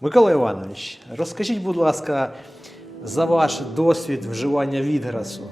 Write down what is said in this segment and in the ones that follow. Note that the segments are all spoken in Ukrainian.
Микола Іванович, розкажіть, будь ласка, за ваш досвід вживання відграсу.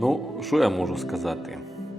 Ну, що я можу сказати?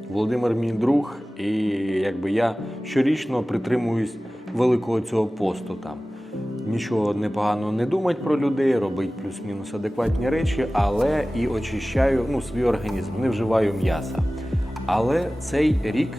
Володимир мій друг, і якби я щорічно притримуюсь великого цього посту там. Нічого непоганого не думать про людей, робить плюс-мінус адекватні речі, але і очищаю ну, свій організм, не вживаю м'яса. Але цей рік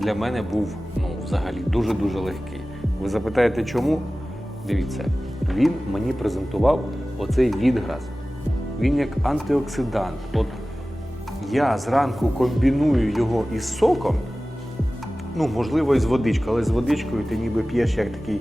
для мене був ну, взагалі дуже-дуже легкий. Ви запитаєте, чому? Дивіться, він мені презентував оцей відграз. Він як антиоксидант. От я зранку комбіную його із соком, ну, можливо, із водичкою, але з водичкою ти ніби п'єш як такий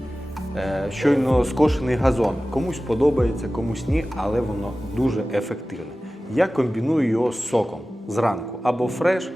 е, щойно скошений газон. Комусь подобається, комусь ні, але воно дуже ефективне. Я комбіную його з соком зранку. Або фреш,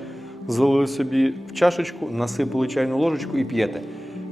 залили собі в чашечку, насипали чайну ложечку і п'єте.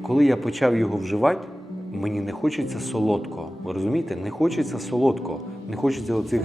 Коли я почав його вживати, мені не хочеться солодкого. Ви розумієте? Не хочеться солодкого, не хочеться оцих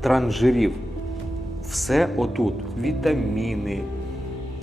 транжирів. Все отут. Вітаміни.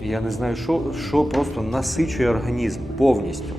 Я не знаю, що, що просто насичує організм повністю.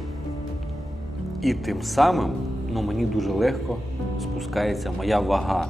І тим самим ну, мені дуже легко спускається моя вага.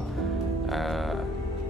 Е,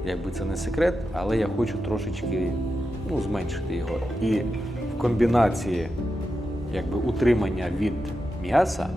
якби це не секрет, але я хочу трошечки ну, зменшити його. І в комбінації якби, утримання від м'яса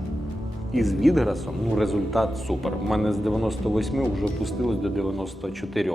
і з відграсом, ну результат супер. У мене з 98 вже опустилось до 94.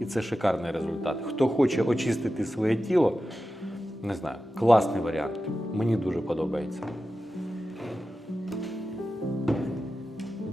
І це шикарний результат. Хто хоче очистити своє тіло, не знаю, класний варіант. Мені дуже подобається.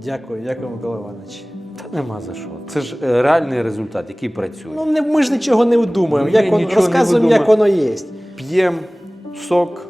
Дякую, дякую, Микола Іванович. Та нема за що. Це ж е, реальний результат, який працює. Ну, не, ми ж нічого не Ні, як воно- нічого не розказуємо, як воно є. П'ємо сок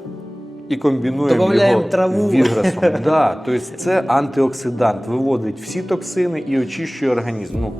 і комбінуємо Добавляємо його траву. відграсом. Да, тобто це антиоксидант, виводить всі токсини і очищує організм. Ну,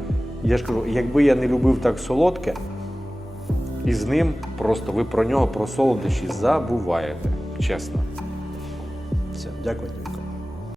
я ж кажу, якби я не любив так солодке, і з ним просто ви про нього, про солодощі забуваєте. Чесно. Все, дякую.